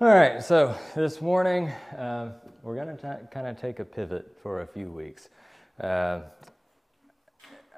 All right, so this morning uh, we're going to kind of take a pivot for a few weeks. Uh,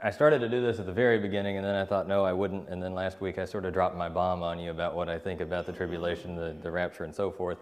I started to do this at the very beginning, and then I thought, no, I wouldn't. And then last week I sort of dropped my bomb on you about what I think about the tribulation, the, the rapture, and so forth.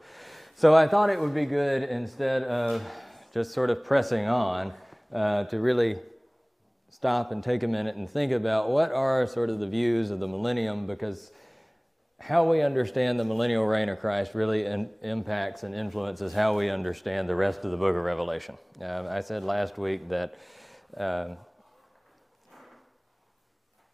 So I thought it would be good instead of just sort of pressing on uh, to really stop and take a minute and think about what are sort of the views of the millennium because how we understand the millennial reign of Christ really in, impacts and influences how we understand the rest of the book of Revelation. Uh, I said last week that, uh,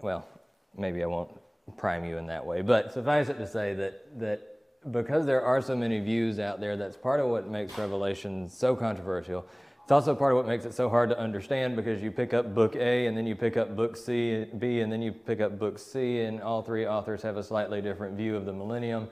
well, maybe I won't prime you in that way, but suffice it to say that, that because there are so many views out there, that's part of what makes Revelation so controversial. It's also part of what makes it so hard to understand because you pick up book A and then you pick up book C, B, and then you pick up book C, and all three authors have a slightly different view of the millennium,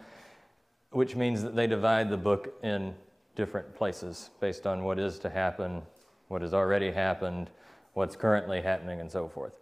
which means that they divide the book in different places based on what is to happen, what has already happened, what's currently happening, and so forth.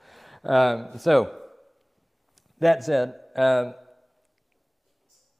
Um, so, that said, um,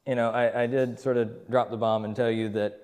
you know, I, I did sort of drop the bomb and tell you that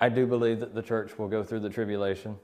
I do believe that the church will go through the tribulation.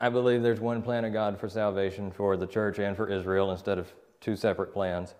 I believe there's one plan of God for salvation for the church and for Israel instead of two separate plans.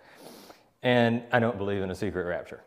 And I don't believe in a secret rapture.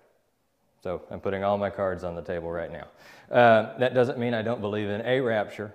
So I'm putting all my cards on the table right now. Uh, that doesn't mean I don't believe in a rapture.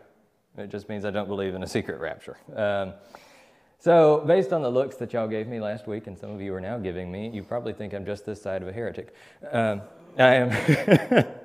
It just means I don't believe in a secret rapture. Um, so, based on the looks that y'all gave me last week, and some of you are now giving me, you probably think I'm just this side of a heretic. Um, I am.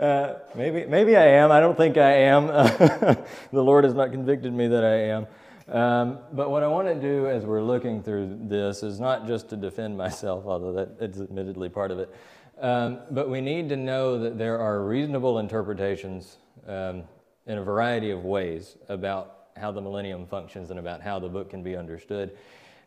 Uh, maybe, maybe I am. I don't think I am. the Lord has not convicted me that I am. Um, but what I want to do as we're looking through this is not just to defend myself, although that is admittedly part of it, um, but we need to know that there are reasonable interpretations um, in a variety of ways about how the millennium functions and about how the book can be understood.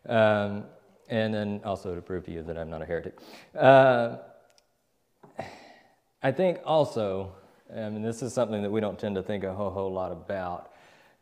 Um, and then also to prove to you that I'm not a heretic. Uh, I think also, I mean, this is something that we don't tend to think a whole, whole lot about,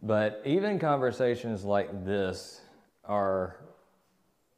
but even conversations like this are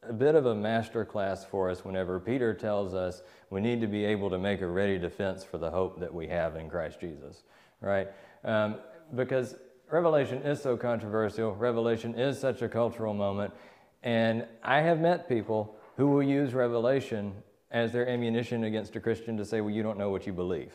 a bit of a master class for us whenever Peter tells us we need to be able to make a ready defense for the hope that we have in Christ Jesus, right? Um, because Revelation is so controversial, Revelation is such a cultural moment, and I have met people who will use Revelation as their ammunition against a Christian to say, well, you don't know what you believe,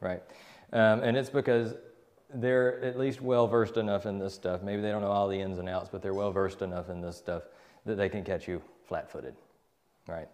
right? Um, and it's because they're at least well versed enough in this stuff. Maybe they don't know all the ins and outs, but they're well versed enough in this stuff that they can catch you flat footed, right?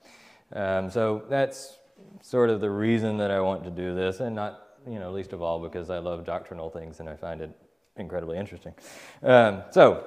Um, so that's sort of the reason that I want to do this, and not, you know, least of all because I love doctrinal things and I find it incredibly interesting. Um, so,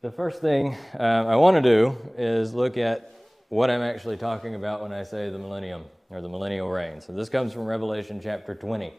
the first thing um, I want to do is look at what I'm actually talking about when I say the millennium or the millennial reign. So this comes from Revelation chapter 20.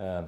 Um,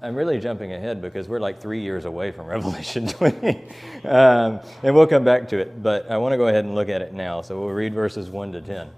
I'm really jumping ahead because we're like three years away from Revelation 20. um, and we'll come back to it, but I want to go ahead and look at it now. So we'll read verses 1 to 10.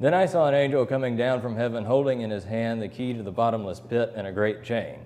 Then I saw an angel coming down from heaven, holding in his hand the key to the bottomless pit and a great chain.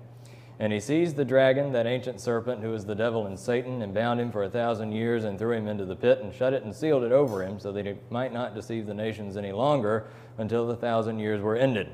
And he seized the dragon, that ancient serpent who is the devil and Satan, and bound him for a thousand years, and threw him into the pit, and shut it and sealed it over him, so that he might not deceive the nations any longer until the thousand years were ended.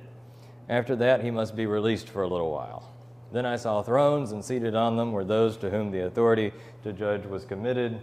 After that, he must be released for a little while. Then I saw thrones, and seated on them were those to whom the authority to judge was committed.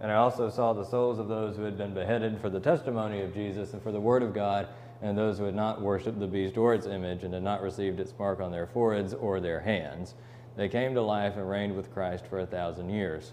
And I also saw the souls of those who had been beheaded for the testimony of Jesus and for the word of God and those who had not worshipped the beast or its image and had not received its mark on their foreheads or their hands. They came to life and reigned with Christ for a thousand years.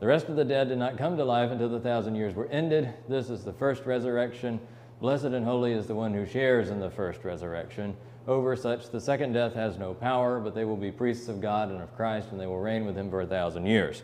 The rest of the dead did not come to life until the thousand years were ended. This is the first resurrection. Blessed and holy is the one who shares in the first resurrection. Over such, the second death has no power, but they will be priests of God and of Christ, and they will reign with him for a thousand years.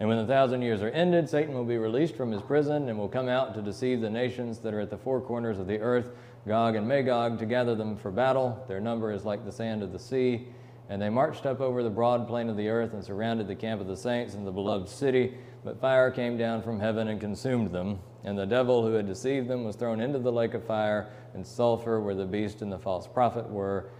And when the thousand years are ended, Satan will be released from his prison and will come out to deceive the nations that are at the four corners of the earth, Gog and Magog, to gather them for battle. Their number is like the sand of the sea. And they marched up over the broad plain of the earth and surrounded the camp of the saints and the beloved city. But fire came down from heaven and consumed them. And the devil who had deceived them was thrown into the lake of fire and sulfur, where the beast and the false prophet were,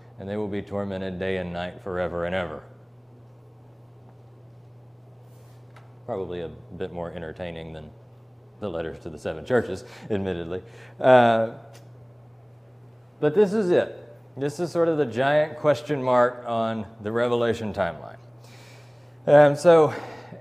and they will be tormented day and night forever and ever. Probably a bit more entertaining than the letters to the seven churches, admittedly. Uh, but this is it. This is sort of the giant question mark on the Revelation timeline. Um, so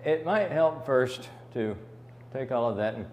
it might help first to take all of that and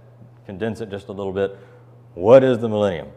condense it just a little bit. What is the millennium?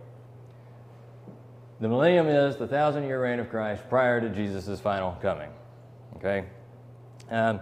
The millennium is the thousand year reign of Christ prior to Jesus' final coming. Okay? Um,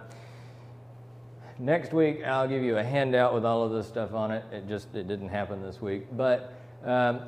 next week, I'll give you a handout with all of this stuff on it. It just it didn't happen this week. But um,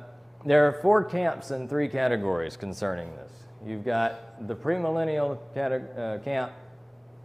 there are four camps and three categories concerning this. You've got the premillennial uh, camp,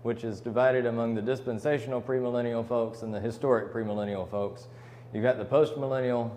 which is divided among the dispensational premillennial folks and the historic premillennial folks. You've got the postmillennial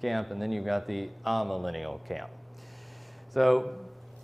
camp, and then you've got the amillennial camp. So,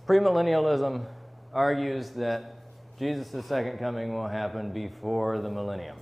premillennialism argues that Jesus' second coming will happen before the millennium.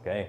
Okay?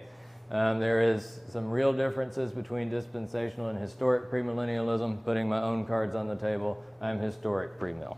Um, there is some real differences between dispensational and historic premillennialism. Putting my own cards on the table, I'm historic premill.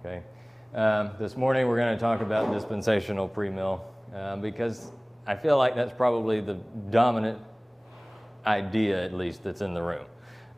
Okay? Um, this morning we're going to talk about dispensational premill uh, because I feel like that's probably the dominant idea, at least, that's in the room.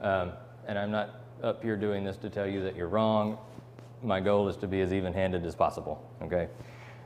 Um, and I'm not up here doing this to tell you that you're wrong. My goal is to be as even handed as possible. Okay?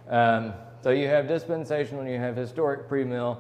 Um, so you have dispensational you have historic premill.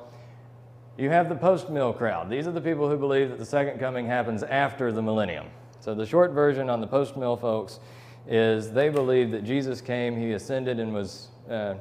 You have the post mill crowd. These are the people who believe that the second coming happens after the millennium. So the short version on the post mill folks is they believe that Jesus came, he ascended, and was uh,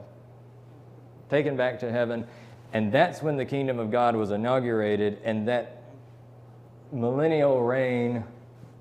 taken back to heaven. And that's when the kingdom of God was inaugurated, and that millennial reign,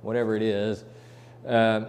whatever it is, uh,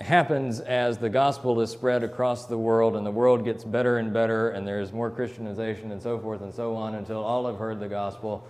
happens as the gospel is spread across the world and the world gets better and better and there's more Christianization and so forth and so on until all have heard the gospel.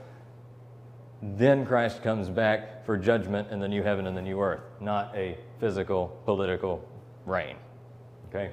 Then Christ comes back for judgment in the new heaven and the new earth, not a physical political reign. Okay?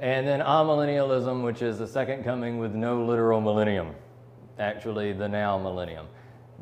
And then amillennialism, which is the second coming with no literal millennium, actually, the now millennium.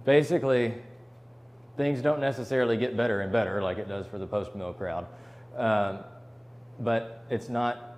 Basically, things don't necessarily get better and better like it does for the post mill crowd. Um, but it's not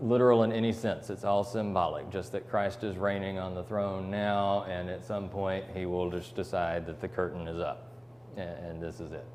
literal in any sense. It's all symbolic, just that Christ is reigning on the throne now, and at some point he will just decide that the curtain is up, and, and this is it.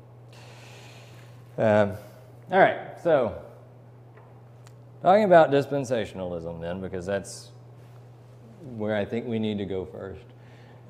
Um, all right, so talking about dispensationalism then, because that's where I think we need to go first.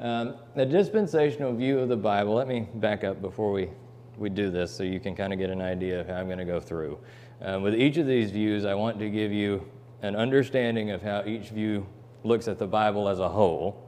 Um, the dispensational view of the Bible, let me back up before we, we do this so you can kind of get an idea of how I'm going to go through. Um, with each of these views, I want to give you an understanding of how each view looks at the Bible as a whole,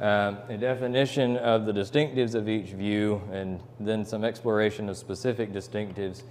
um, a definition of the distinctives of each view, and then some exploration of specific distinctives,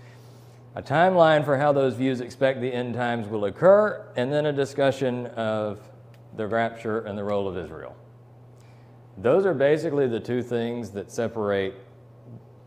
a timeline for how those views expect the end times will occur, and then a discussion of the rapture and the role of Israel. Those are basically the two things that separate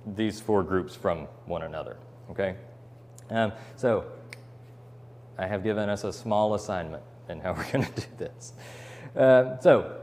these four groups from one another. Okay? Um, so, I have given us a small assignment in how we're going to do this. Uh, so,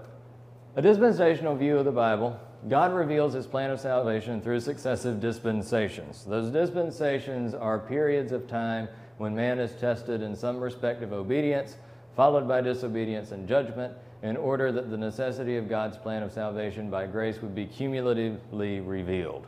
a dispensational view of the Bible, God reveals his plan of salvation through successive dispensations. Those dispensations are periods of time when man is tested in some respect of obedience, followed by disobedience and judgment, in order that the necessity of God's plan of salvation by grace would be cumulatively revealed.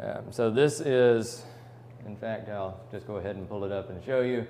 Um, so, this is, in fact, I'll just go ahead and pull it up and show you.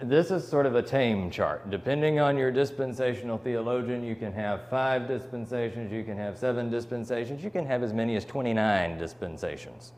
This is sort of a tame chart. Depending on your dispensational theologian, you can have five dispensations, you can have seven dispensations, you can have as many as 29 dispensations,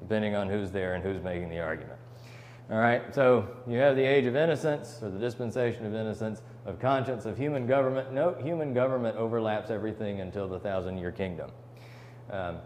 depending on who's there and who's making the argument. All right, so you have the age of innocence, or the dispensation of innocence, of conscience, of human government. No, human government overlaps everything until the thousand year kingdom. Um,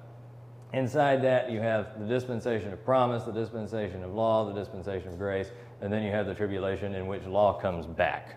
inside that, you have the dispensation of promise, the dispensation of law, the dispensation of grace, and then you have the tribulation in which law comes back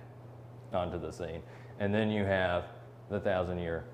onto the scene. And then you have the thousand year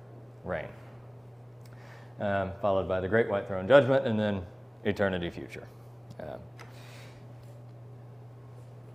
reign, um, followed by the great white throne judgment, and then eternity future. Um,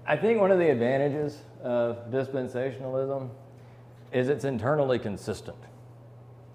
I think one of the advantages of dispensationalism is it's internally consistent,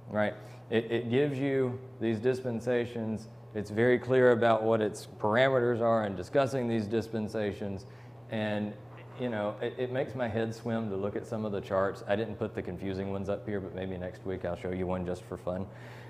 right? It, it gives you these dispensations. It's very clear about what its parameters are in discussing these dispensations. And you know, it, it, makes my head swim to look at some of the charts. I didn't put the confusing ones up here, but maybe next week I'll show you one just for fun.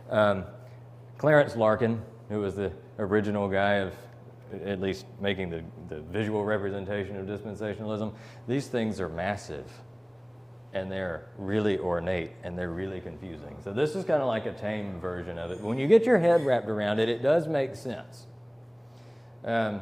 Um, Clarence Larkin, who was the original guy of at least making the, the visual representation of dispensationalism, these things are massive and they're really ornate and they're really confusing. So this is kind of like a tame version of it. When you get your head wrapped around it, it does make sense. Um,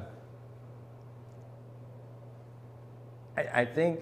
I, I think,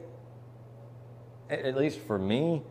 at least for me,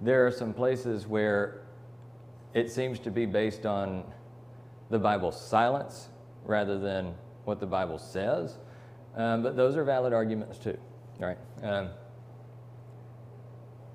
there are some places where it seems to be based on the Bible's silence rather than what the Bible says. Um, but those are valid arguments too, right? Um,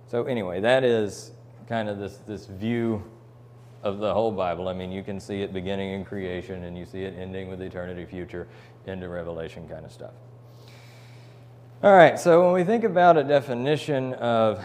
so anyway, that is kind of this, this view of the whole Bible. I mean, you can see it beginning in creation and you see it ending with eternity future into Revelation kind of stuff. All right, so when we think about a definition of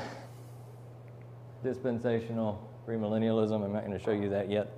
dispensational premillennialism, I'm not going to show you that yet.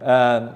Um,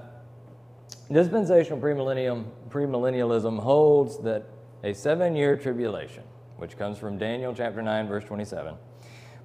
dispensational premillennium, premillennialism holds that a seven year tribulation, which comes from Daniel chapter 9, verse 27,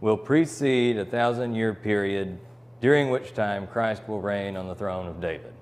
will precede a thousand year period during which time Christ will reign on the throne of David.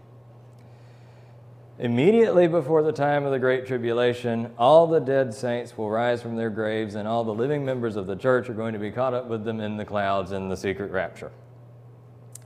Immediately before the time of the Great Tribulation, all the dead saints will rise from their graves, and all the living members of the church are going to be caught up with them in the clouds in the secret rapture.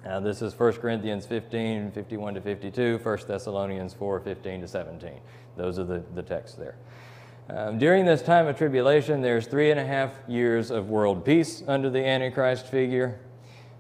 Now, this is 1 Corinthians 15, 51 to 52, 1 Thessalonians 4, 15 to 17. Those are the, the texts there. Um, during this time of tribulation, there's three and a half years of world peace under the Antichrist figure,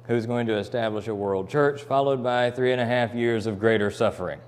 who's going to establish a world church, followed by three and a half years of greater suffering.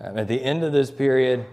Um, at the end of this period,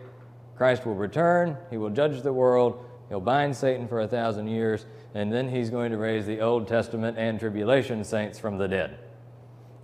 Christ will return, he will judge the world, he'll bind Satan for a thousand years, and then he's going to raise the Old Testament and tribulation saints from the dead.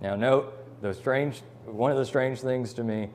Now, note the strange, one of the strange things to me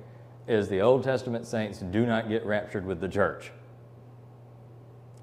is the Old Testament saints do not get raptured with the church.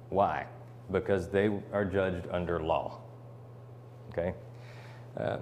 Why? Because they are judged under law. Okay? Um,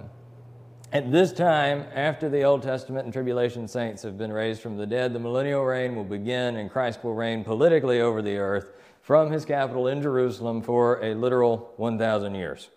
at this time, after the Old Testament and tribulation saints have been raised from the dead, the millennial reign will begin and Christ will reign politically over the earth from his capital in Jerusalem for a literal 1,000 years.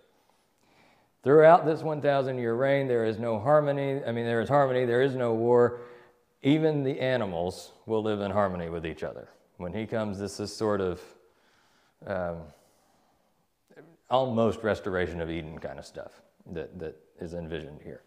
Throughout this 1,000 year reign, there is no harmony. I mean, there is harmony, there is no war. Even the animals will live in harmony with each other. When he comes, this is sort of um, almost restoration of Eden kind of stuff that, that is envisioned here.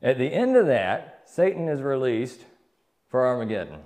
At the end of that, Satan is released for Armageddon.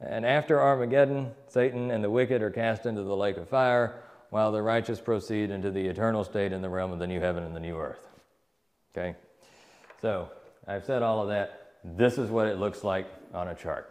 And after Armageddon, Satan and the wicked are cast into the lake of fire, while the righteous proceed into the eternal state in the realm of the new heaven and the new earth. Okay? So, I've said all of that. This is what it looks like on a chart.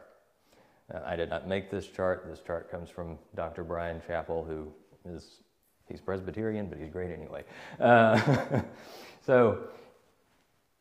Uh, I did not make this chart. This chart comes from Dr. Bryan Chapell, who is He's Presbyterian, but he's great anyway. Uh, so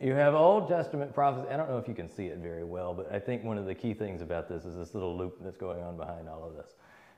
you have Old Testament prophecy. I don't know if you can see it very well, but I think one of the key things about this is this little loop that's going on behind all of this.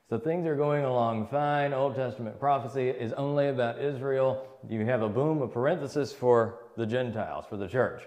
So things are going along fine. Old Testament prophecy is only about Israel. You have a boom, a parenthesis for the Gentiles, for the church.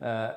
Uh,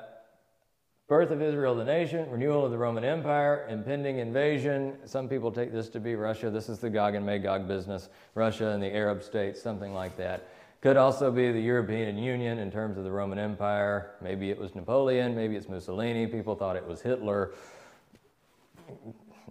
Birth of Israel, the nation, renewal of the Roman Empire, impending invasion. Some people take this to be Russia. This is the Gog and Magog business. Russia and the Arab states, something like that. Could also be the European Union in terms of the Roman Empire. Maybe it was Napoleon, maybe it's Mussolini. People thought it was Hitler.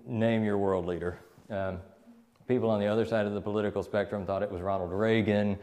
Name your world leader. Um, people on the other side of the political spectrum thought it was Ronald Reagan.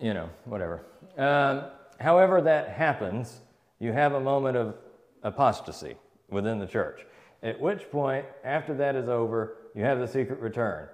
You know, whatever. Um, however, that happens you have a moment of apostasy within the church. At which point, after that is over, you have the secret return.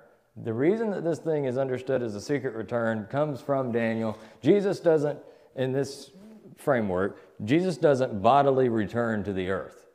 The reason that this thing is understood as a secret return comes from Daniel. Jesus doesn't, in this framework, Jesus doesn't bodily return to the earth.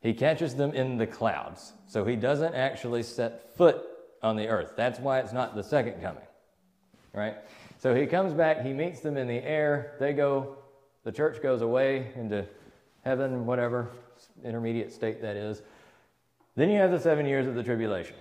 He catches them in the clouds. So he doesn't actually set foot on the earth. That's why it's not the second coming, right? So he comes back, he meets them in the air, they go the church goes away into heaven, whatever intermediate state that is. Then you have the seven years of the tribulation,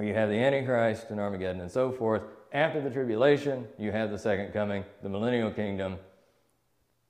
you have the Antichrist and Armageddon and so forth. After the tribulation, you have the second coming, the millennial kingdom,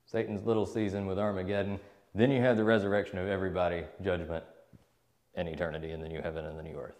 Satan's little season with Armageddon. Then you have the resurrection of everybody, judgment, and eternity in the new heaven and the new earth.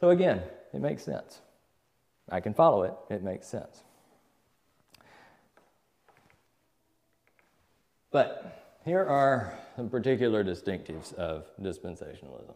So again, it makes sense. I can follow it, it makes sense. But here are some particular distinctives of dispensationalism.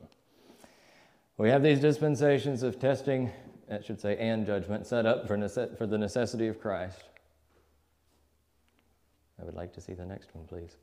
We have these dispensations of testing, I should say, and judgment set up for, nece- for the necessity of Christ. I would like to see the next one, please.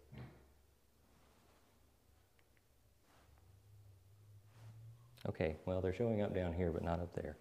Okay, well, they're showing up down here, but not up there.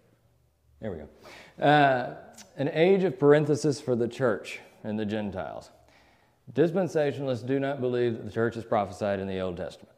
There we go. Uh, an age of parenthesis for the church and the Gentiles. Dispensationalists do not believe that the church is prophesied in the Old Testament.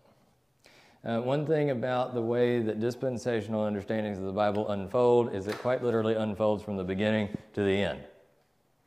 Uh, one thing about the way that dispensational understandings of the Bible unfold is it quite literally unfolds from the beginning to the end.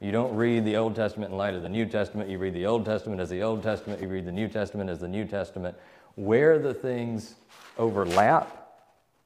You don't read the Old Testament in light of the New Testament. You read the Old Testament as the Old Testament. You read the New Testament as the New Testament. Where the things overlap,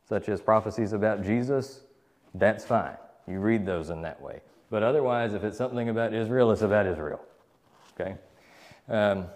such as prophecies about Jesus, that's fine. You read those in that way. But otherwise, if it's something about Israel, it's about Israel. Okay? Um,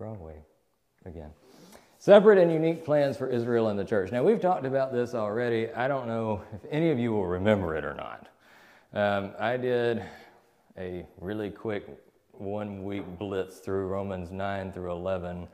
wrong way again. Separate and unique plans for Israel and the church. Now, we've talked about this already. I don't know if any of you will remember it or not. Um, I did a really quick one week blitz through Romans 9 through 11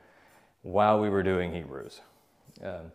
while we were doing Hebrews. Um,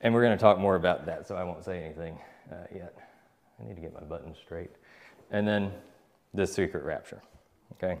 and we're going to talk more about that, so I won't say anything uh, yet. I need to get my buttons straight. And then the secret rapture. Okay?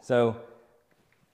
So,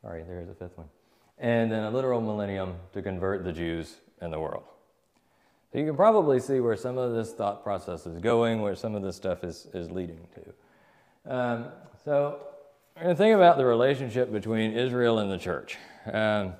sorry, there's a fifth one. And then a literal millennium to convert the Jews and the world. So you can probably see where some of this thought process is going, where some of this stuff is, is leading to. Um, so we're going to think about the relationship between Israel and the church. Um,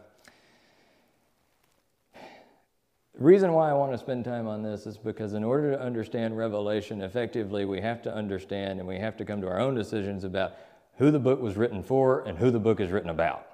the reason why I want to spend time on this is because, in order to understand Revelation effectively, we have to understand and we have to come to our own decisions about who the book was written for and who the book is written about.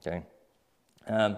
Okay? Um,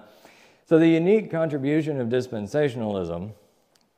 so, the unique contribution of dispensationalism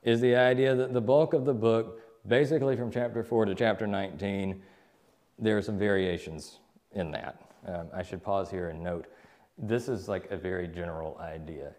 is the idea that the bulk of the book, basically from chapter 4 to chapter 19, there are some variations in that. Um, I should pause here and note this is like a very general idea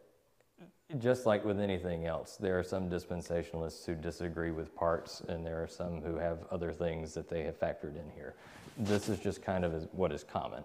just like with anything else, there are some dispensationalists who disagree with parts, and there are some who have other things that they have factored in here. This is just kind of what is common.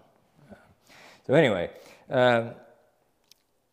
So, anyway, uh,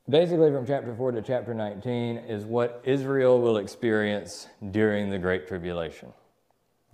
basically from chapter 4 to chapter 19 is what Israel will experience during the Great Tribulation.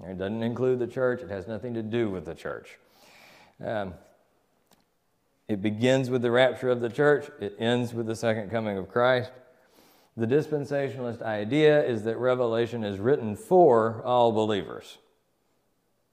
It doesn't include the church, it has nothing to do with the church. Um, it begins with the rapture of the church, it ends with the second coming of Christ. The dispensationalist idea is that Revelation is written for all believers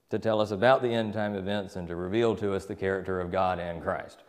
to tell us about the end time events and to reveal to us the character of God and Christ.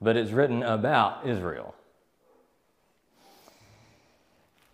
But it's written about Israel.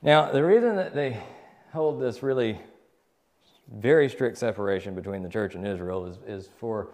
Now, the reason that they hold this really very strict separation between the church and Israel is, is for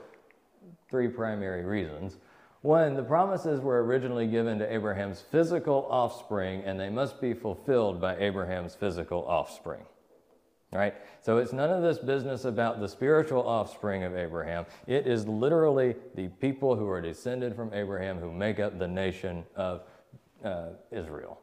three primary reasons. One, the promises were originally given to Abraham's physical offspring, and they must be fulfilled by Abraham's physical offspring. Right? So it's none of this business about the spiritual offspring of Abraham. It is literally the people who are descended from Abraham who make up the nation of uh, Israel.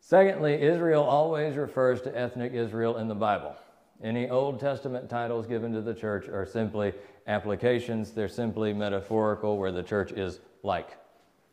Secondly, Israel always refers to ethnic Israel in the Bible. Any Old Testament titles given to the church are simply applications. They're simply metaphorical, where the church is like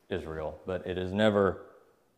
Israel, but it is never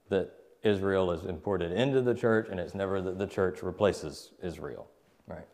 that Israel is imported into the church, and it's never that the church replaces Israel, right?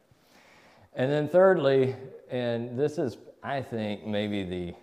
And then, thirdly, and this is, I think, maybe the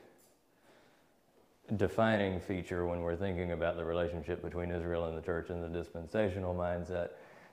defining feature when we're thinking about the relationship between Israel and the church and the dispensational mindset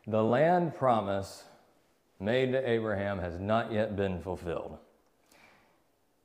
the land promise made to Abraham has not yet been fulfilled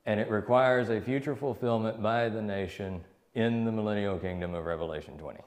and it requires a future fulfillment by the nation in the millennial kingdom of Revelation 20.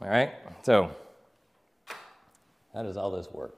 All right, so how does all this work?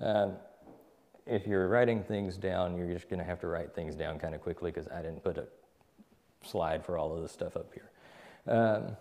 Um, if you're writing things down, you're just going to have to write things down kind of quickly because I didn't put a slide for all of this stuff up here. Um,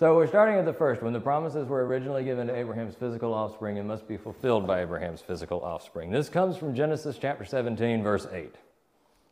so we're starting at the first. When the promises were originally given to Abraham's physical offspring, and must be fulfilled by Abraham's physical offspring. This comes from Genesis chapter 17, verse 8.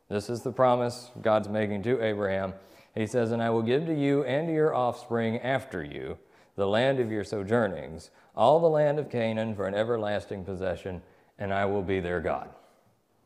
This is the promise God's making to Abraham. He says, And I will give to you and to your offspring after you the land of your sojournings, all the land of Canaan for an everlasting possession, and I will be their God.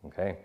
Okay?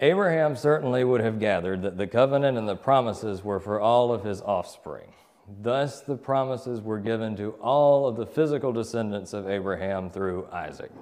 Abraham certainly would have gathered that the covenant and the promises were for all of his offspring. Thus, the promises were given to all of the physical descendants of Abraham through Isaac.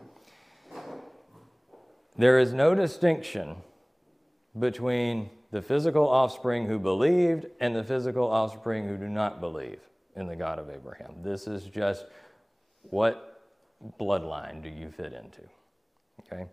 There is no distinction between the physical offspring who believed and the physical offspring who do not believe in the God of Abraham. This is just what bloodline do you fit into? Okay?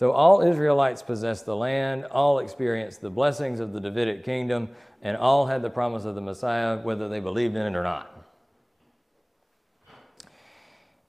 So all Israelites possessed the land, all experienced the blessings of the Davidic kingdom, and all had the promise of the Messiah, whether they believed in it or not.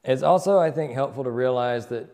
It's also, I think, helpful to realize that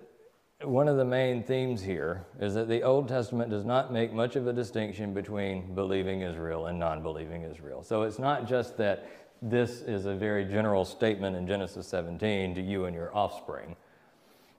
one of the main themes here is that the Old Testament does not make much of a distinction between believing Israel and non believing Israel. So it's not just that this is a very general statement in Genesis 17 to you and your offspring,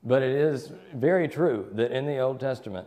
but it is very true that in the Old Testament,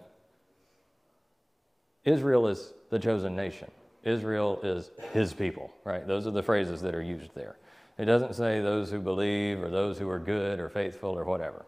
Israel is the chosen nation. Israel is his people, right? Those are the phrases that are used there. It doesn't say those who believe or those who are good or faithful or whatever.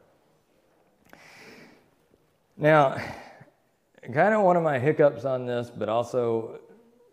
Now, kind of one of my hiccups on this, but also,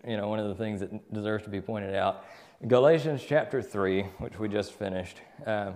you know, one of the things that deserves to be pointed out Galatians chapter 3, which we just finished, uh,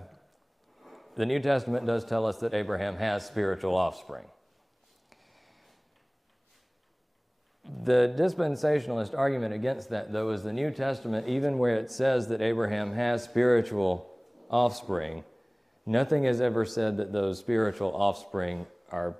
the New Testament does tell us that Abraham has spiritual offspring. The dispensationalist argument against that, though, is the New Testament, even where it says that Abraham has spiritual offspring, nothing is ever said that those spiritual offspring are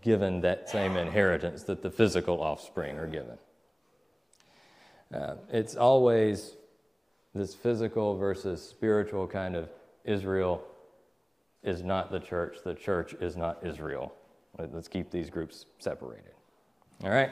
given that same inheritance that the physical offspring are given. Uh, it's always this physical versus spiritual kind of Israel is not the church, the church is not Israel. Let's keep these groups separated. All right?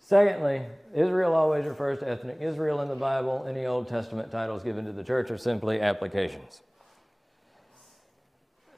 Secondly, Israel always refers to ethnic Israel in the Bible. Any Old Testament titles given to the church are simply applications.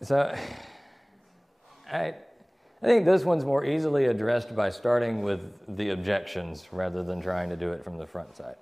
So, I, I think this one's more easily addressed by starting with the objections rather than trying to do it from the front side.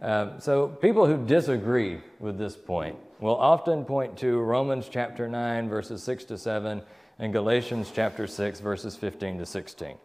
Um, so, people who disagree with this point will often point to Romans chapter 9, verses 6 to 7, and Galatians chapter 6, verses 15 to 16.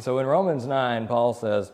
So, in Romans 9, Paul says,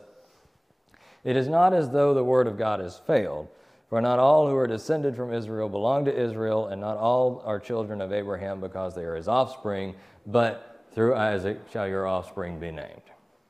It is not as though the word of God has failed. For not all who are descended from Israel belong to Israel, and not all are children of Abraham because they are his offspring, but through Isaac shall your offspring be named.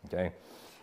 Okay?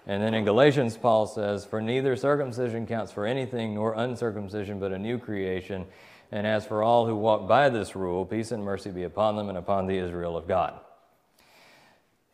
And then in Galatians, Paul says, For neither circumcision counts for anything, nor uncircumcision, but a new creation. And as for all who walk by this rule, peace and mercy be upon them and upon the Israel of God.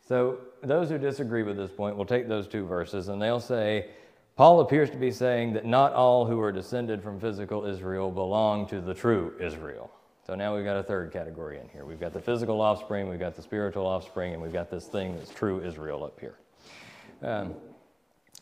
So, those who disagree with this point will take those two verses and they'll say, Paul appears to be saying that not all who are descended from physical Israel belong to the true Israel. So now we've got a third category in here. We've got the physical offspring, we've got the spiritual offspring, and we've got this thing that's true Israel up here. Um,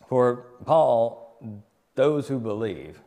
for Paul, those who believe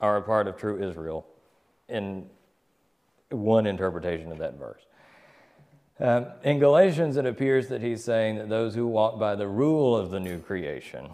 are a part of true Israel in one interpretation of that verse. Um, in Galatians, it appears that he's saying that those who walk by the rule of the new creation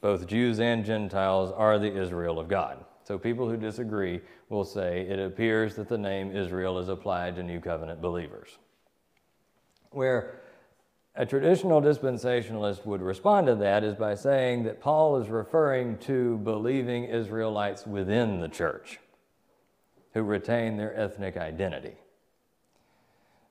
both Jews and Gentiles are the Israel of God. So people who disagree will say it appears that the name Israel is applied to New Covenant believers. Where a traditional dispensationalist would respond to that is by saying that Paul is referring to believing Israelites within the church who retain their ethnic identity.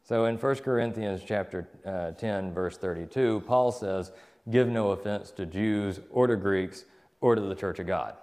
So in 1 Corinthians chapter uh, 10 verse 32, Paul says, give no offense to Jews or to Greeks or to the church of God.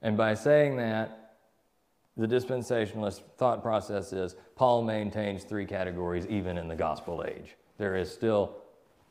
And by saying that, the dispensationalist thought process is Paul maintains three categories even in the gospel age. There is still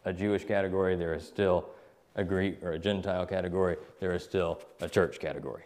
a Jewish category, there is still a Greek or a Gentile category, there is still a church category.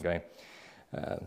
Okay? Uh,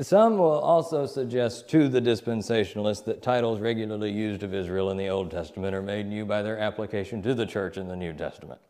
some will also suggest to the dispensationalists that titles regularly used of Israel in the Old Testament are made new by their application to the church in the New Testament.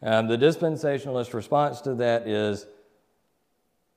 Um, the dispensationalist response to that is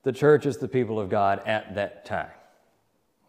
the church is the people of God at that time.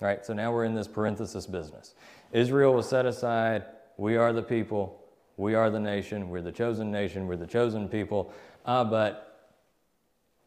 Right? So now we're in this parenthesis business. Israel was set aside. We are the people. We are the nation. We're the chosen nation. We're the chosen people. Ah, but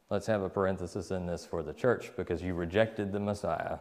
let's have a parenthesis in this for the church because you rejected the Messiah.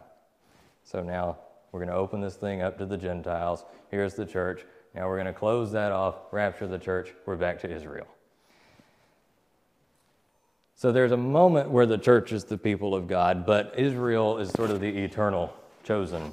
So now we're going to open this thing up to the Gentiles. Here's the church. Now we're going to close that off, rapture the church. We're back to Israel. So there's a moment where the church is the people of God, but Israel is sort of the eternal chosen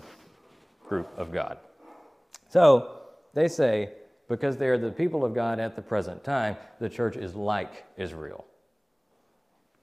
group of God. So they say, because they are the people of God at the present time, the church is like Israel.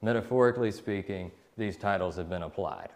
Metaphorically speaking, these titles have been applied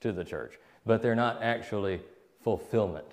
to the church, but they're not actually fulfillment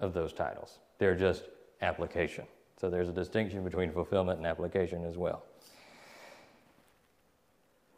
of those titles. They're just application. So there's a distinction between fulfillment and application as well.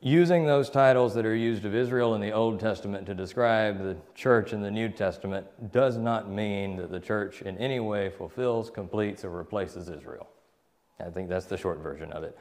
Using those titles that are used of Israel in the Old Testament to describe the church in the New Testament does not mean that the church in any way fulfills, completes, or replaces Israel. I think that's the short version of it.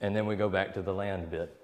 And then we go back to the land bit.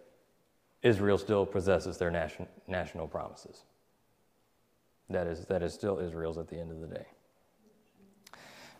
Israel still possesses their nation, national promises. That is, that is still Israel's at the end of the day.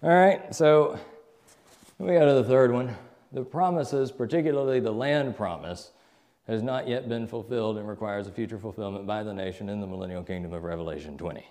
All right, so we go to the third one. The promises, particularly the land promise, has not yet been fulfilled and requires a future fulfillment by the nation in the millennial kingdom of Revelation 20.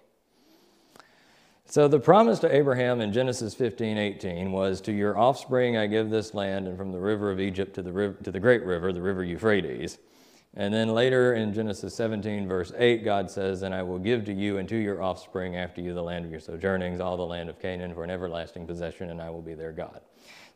So the promise to Abraham in Genesis 15, 18 was, To your offspring I give this land, and from the river of Egypt to the, to the great river, the river Euphrates. And then later in Genesis 17, verse 8, God says, And I will give to you and to your offspring after you the land of your sojournings, all the land of Canaan for an everlasting possession, and I will be their God.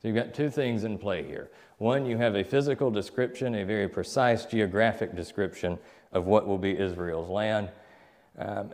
So you've got two things in play here. One, you have a physical description, a very precise geographic description of what will be Israel's land. Um,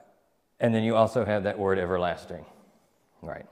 and then you also have that word everlasting. Right.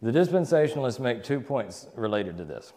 The dispensationalists make two points related to this.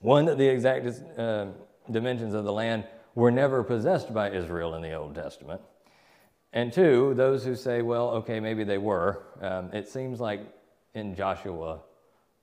One, that the exact uh, dimensions of the land were never possessed by Israel in the Old Testament. And two, those who say, well, okay, maybe they were. Um, it seems like in Joshua,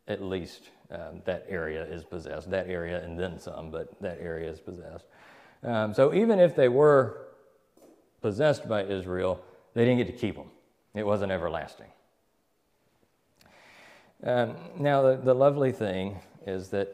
at least, um, that area is possessed. That area and then some, but that area is possessed. Um, so even if they were possessed by Israel, they didn't get to keep them. It wasn't everlasting. Um, now, the, the lovely thing is that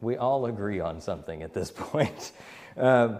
we all agree on something at this point. Um,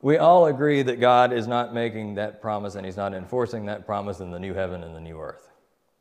we all agree that God is not making that promise and He's not enforcing that promise in the new heaven and the new earth,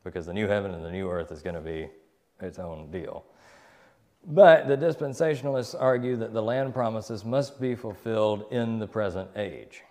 because the new heaven and the new earth is going to be its own deal. But the dispensationalists argue that the land promises must be fulfilled in the present age.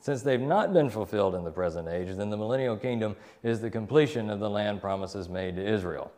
Since they've not been fulfilled in the present age, then the millennial kingdom is the completion of the land promises made to Israel.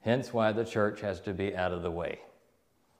Hence, why the church has to be out of the way.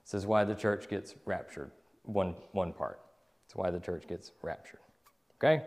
This is why the church gets raptured, one, one part. It's why the church gets raptured. Okay?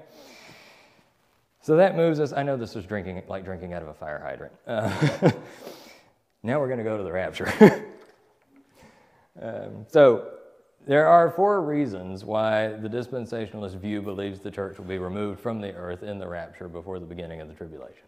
So that moves us. I know this is drinking like drinking out of a fire hydrant. Uh, now we're going to go to the rapture. um, so there are four reasons why the dispensationalist view believes the church will be removed from the earth in the rapture before the beginning of the tribulation.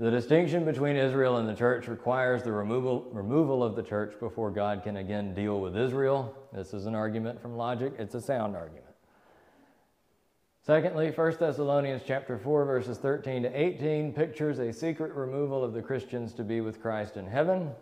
The distinction between Israel and the church requires the removal, removal of the church before God can again deal with Israel. This is an argument from logic, it's a sound argument. Secondly, 1 Thessalonians chapter 4 verses 13 to 18 pictures a secret removal of the Christians to be with Christ in heaven.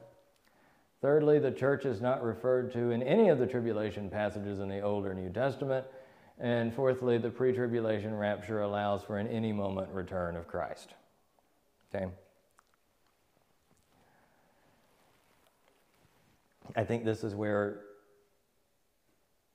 Thirdly, the church is not referred to in any of the tribulation passages in the Old or New Testament. And fourthly, the pre-tribulation rapture allows for an any moment return of Christ. Okay? I think this is where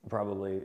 probably,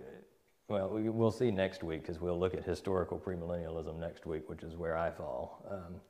well, we'll see next week because we'll look at historical premillennialism next week, which is where I fall. Um,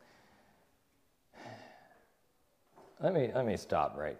let me let me stop right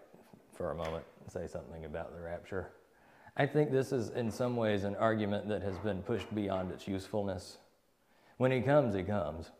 for a moment and say something about the rapture. I think this is in some ways an argument that has been pushed beyond its usefulness. When he comes, he comes.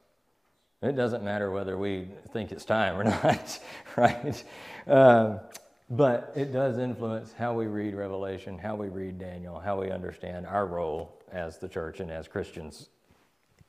It doesn't matter whether we think it's time or not, right? Uh, but it does influence how we read Revelation, how we read Daniel, how we understand our role as the church and as Christians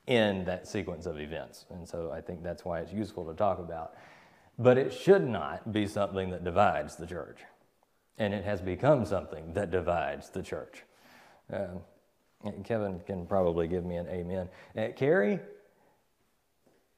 in that sequence of events. And so I think that's why it's useful to talk about. But it should not be something that divides the church. And it has become something that divides the church. Um, Kevin can probably give me an amen. Uh, Carrie,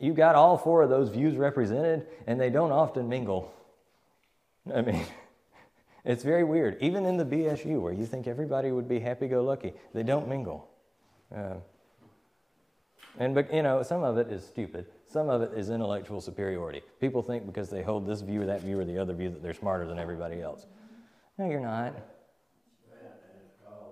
you got all four of those views represented, and they don't often mingle. I mean, it's very weird. Even in the BSU, where you think everybody would be happy go lucky, they don't mingle. Uh, and, but, you know, some of it is stupid. Some of it is intellectual superiority. People think because they hold this view or that view or the other view that they're smarter than everybody else. No, you're not.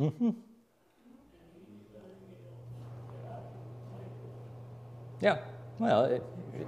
Mm-hmm. Yeah. Well, it, it,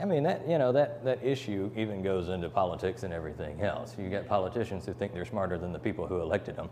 I mean that you know that that issue even goes into politics and everything else. You get politicians who think they're smarter than the people who elected them,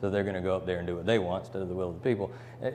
so they're going to go up there and do what they want instead of the will of the people.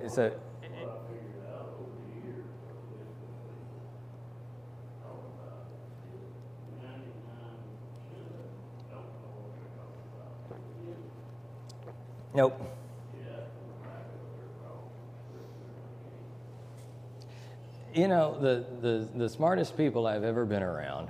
So Nope. You know, the, the, the smartest people I've ever been around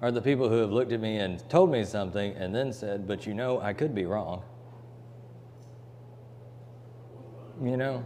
are the people who have looked at me and told me something and then said, but you know, I could be wrong. You know?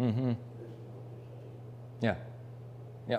Mm hmm. Yeah. Yeah.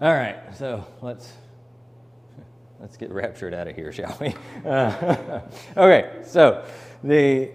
All right, so let's let's get raptured out of here, shall we? Uh, okay, so the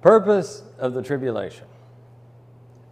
purpose of the tribulation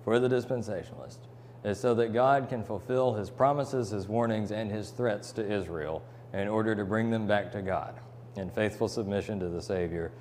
for the dispensationalist is so that God can fulfill his promises, his warnings, and his threats to Israel in order to bring them back to God in faithful submission to the Savior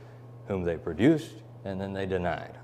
whom they produced and then they denied.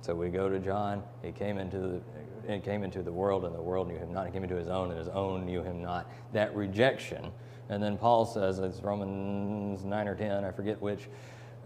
So we go to John. He came into the it came into the world, and the world knew him not. He came into his own, and his own knew him not. That rejection and then Paul says, it's Romans 9 or 10, I forget which,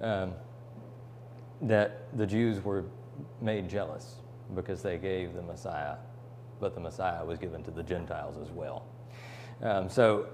um, that the Jews were made jealous because they gave the Messiah, but the Messiah was given to the Gentiles as well. Um, so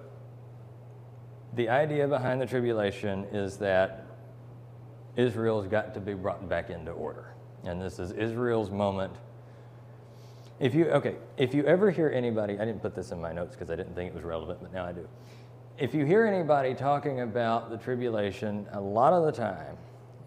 the idea behind the tribulation is that Israel's got to be brought back into order. And this is Israel's moment. If you, okay, if you ever hear anybody, I didn't put this in my notes because I didn't think it was relevant, but now I do if you hear anybody talking about the tribulation, a lot of the time,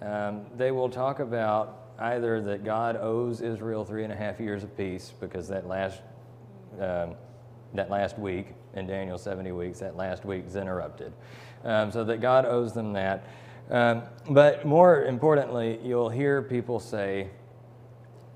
um, they will talk about either that God owes Israel three and a half years of peace because that last um, that last week in Daniel 70 weeks, that last week is interrupted, um, so that God owes them that. Um, but more importantly, you'll hear people say,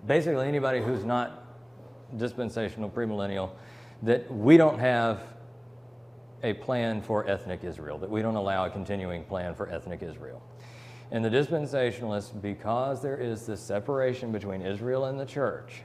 basically anybody who's not dispensational premillennial, that we don't have a plan for ethnic Israel, that we don't allow a continuing plan for ethnic Israel. And the dispensationalists, because there is this separation between Israel and the church,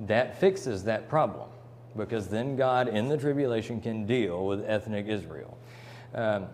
that fixes that problem because then God in the tribulation can deal with ethnic Israel. Um,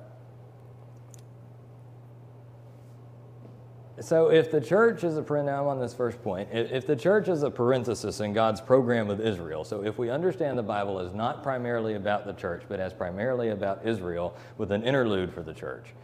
So if the church is a, now on this first point, if the church is a parenthesis in God's program with Israel, so if we understand the Bible as not primarily about the church, but as primarily about Israel with an interlude for the church,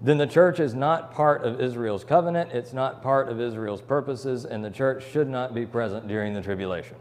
then the church is not part of Israel's covenant, it's not part of Israel's purposes, and the church should not be present during the tribulation.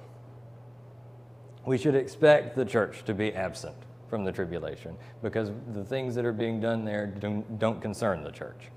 We should expect the church to be absent from the tribulation because the things that are being done there don't concern the church.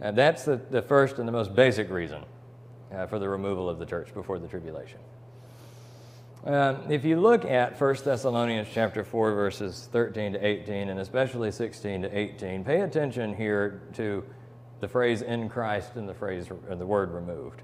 And that's the, the first and the most basic reason uh, for the removal of the church before the tribulation. Um, if you look at 1 Thessalonians chapter 4, verses 13 to 18, and especially 16 to 18, pay attention here to the phrase in Christ and the phrase or the word removed.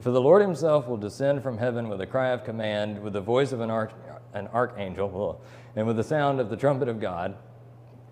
For the Lord himself will descend from heaven with a cry of command, with the voice of an, arch, an archangel, and with the sound of the trumpet of God,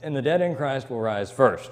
and the dead in Christ will rise first.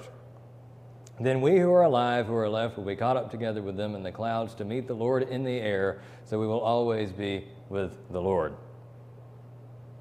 Then we who are alive, who are left, will be caught up together with them in the clouds to meet the Lord in the air, so we will always be with the Lord.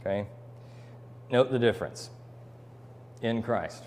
Okay? Note the difference. In Christ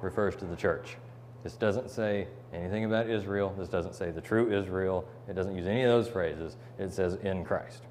refers to the church. This doesn't say anything about Israel. This doesn't say the true Israel. It doesn't use any of those phrases. It says in Christ.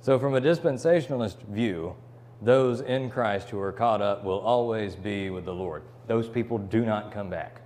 So, from a dispensationalist view, those in Christ who are caught up will always be with the Lord. Those people do not come back.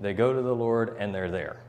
They go to the Lord and they're there.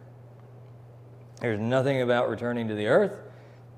There's nothing about returning to the earth.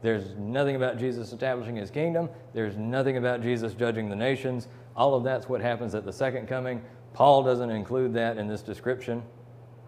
There's nothing about Jesus establishing his kingdom. There's nothing about Jesus judging the nations. All of that's what happens at the second coming. Paul doesn't include that in this description.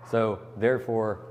So, therefore,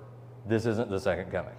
this isn't the second coming.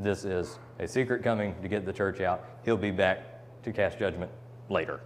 This is a secret coming to get the church out. He'll be back to cast judgment later.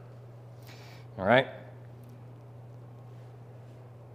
All right?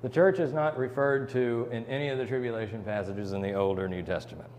The church is not referred to in any of the tribulation passages in the Old or New Testament.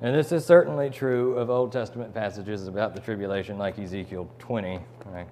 And this is certainly true of Old Testament passages about the tribulation, like Ezekiel 20. I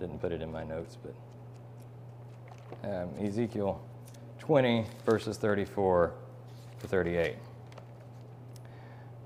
didn't put it in my notes, but um, Ezekiel 20, verses 34 to 38,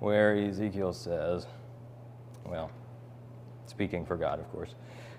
where Ezekiel says, well, speaking for God, of course.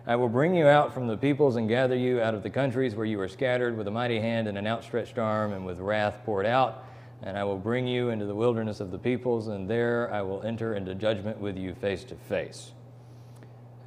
I will bring you out from the peoples and gather you out of the countries where you were scattered with a mighty hand and an outstretched arm and with wrath poured out. And I will bring you into the wilderness of the peoples, and there I will enter into judgment with you face to face.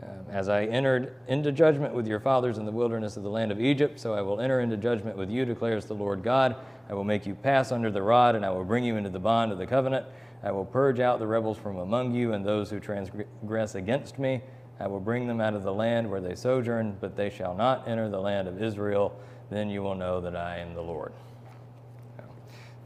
Um, as I entered into judgment with your fathers in the wilderness of the land of Egypt, so I will enter into judgment with you, declares the Lord God. I will make you pass under the rod, and I will bring you into the bond of the covenant. I will purge out the rebels from among you and those who transgress against me. I will bring them out of the land where they sojourn, but they shall not enter the land of Israel. Then you will know that I am the Lord.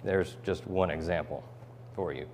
There's just one example for you.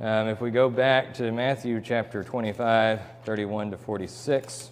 Um, if we go back to Matthew chapter 25, 31 to 46,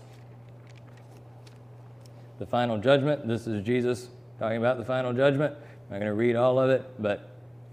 the final judgment. This is Jesus talking about the final judgment. I'm not going to read all of it, but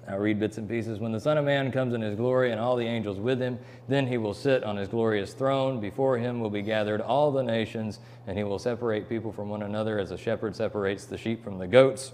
I'll read bits and pieces. When the Son of Man comes in his glory and all the angels with him, then he will sit on his glorious throne. Before him will be gathered all the nations, and he will separate people from one another as a shepherd separates the sheep from the goats.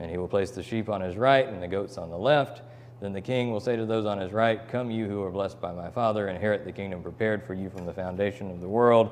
And he will place the sheep on his right and the goats on the left. Then the king will say to those on his right, Come, you who are blessed by my Father, inherit the kingdom prepared for you from the foundation of the world.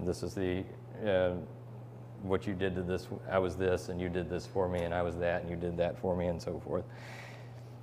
This is the uh, what you did to this. I was this, and you did this for me, and I was that, and you did that for me, and so forth.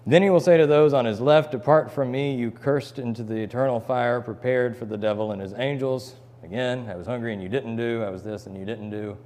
Then he will say to those on his left, Depart from me, you cursed, into the eternal fire prepared for the devil and his angels. Again, I was hungry and you didn't do. I was this and you didn't do.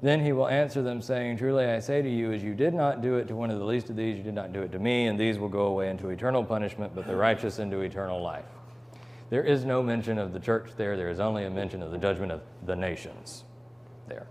Then he will answer them, saying, Truly I say to you, as you did not do it to one of the least of these, you did not do it to me, and these will go away into eternal punishment, but the righteous into eternal life. There is no mention of the church there. There is only a mention of the judgment of the nations there.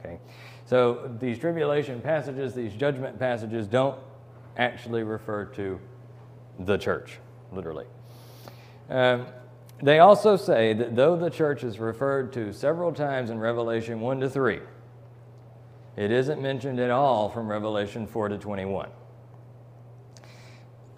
Okay? So these tribulation passages, these judgment passages, don't actually refer to the church, literally. Um, they also say that though the church is referred to several times in Revelation 1 to 3, it isn't mentioned at all from Revelation 4 to 21.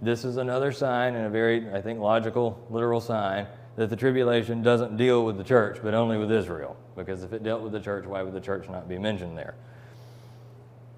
This is another sign, and a very, I think, logical, literal sign, that the tribulation doesn't deal with the church, but only with Israel. Because if it dealt with the church, why would the church not be mentioned there?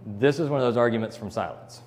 This is one of those arguments from silence.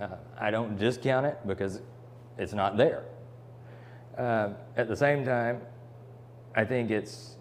Uh, I don't discount it because it's not there. Uh, at the same time, I think it's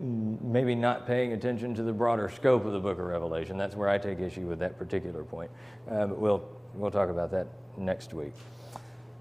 maybe not paying attention to the broader scope of the book of Revelation. That's where I take issue with that particular point. Uh, but we'll, we'll talk about that next week.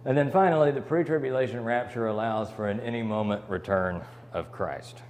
And then finally, the pre tribulation rapture allows for an any moment return of Christ.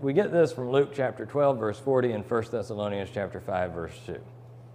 We get this from Luke chapter 12, verse 40, and 1 Thessalonians chapter 5, verse 2.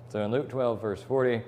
So in Luke 12, verse 40,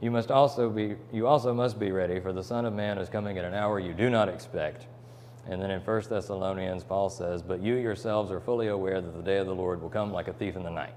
you must also be you also must be ready, for the Son of Man is coming at an hour you do not expect. And then in 1 Thessalonians, Paul says, But you yourselves are fully aware that the day of the Lord will come like a thief in the night.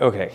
Okay,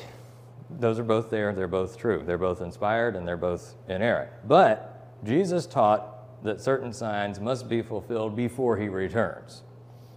those are both there. They're both true. They're both inspired and they're both inerrant. But Jesus taught that certain signs must be fulfilled before he returns.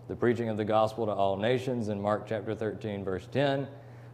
The preaching of the gospel to all nations in Mark chapter 13, verse 10,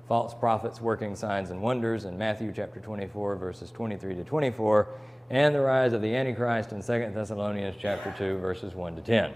false prophets working signs and wonders in Matthew chapter 24, verses 23 to 24, and the rise of the Antichrist in 2 Thessalonians chapter 2, verses 1 to 10.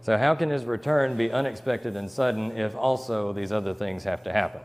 So, how can his return be unexpected and sudden if also these other things have to happen?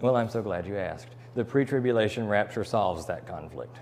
Well, I'm so glad you asked the pre tribulation rapture solves that conflict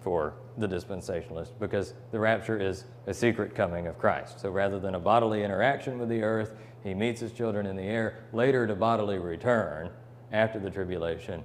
for the dispensationalist because the rapture is a secret coming of Christ. So rather than a bodily interaction with the earth, he meets his children in the air, later to bodily return. after the tribulation.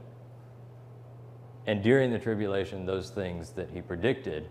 And during the tribulation, those things that he predicted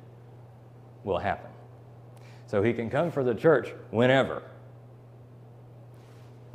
will happen. So he can come for the church whenever.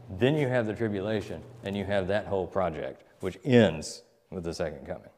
Then you have the tribulation, and you have that whole project, which ends with the second coming.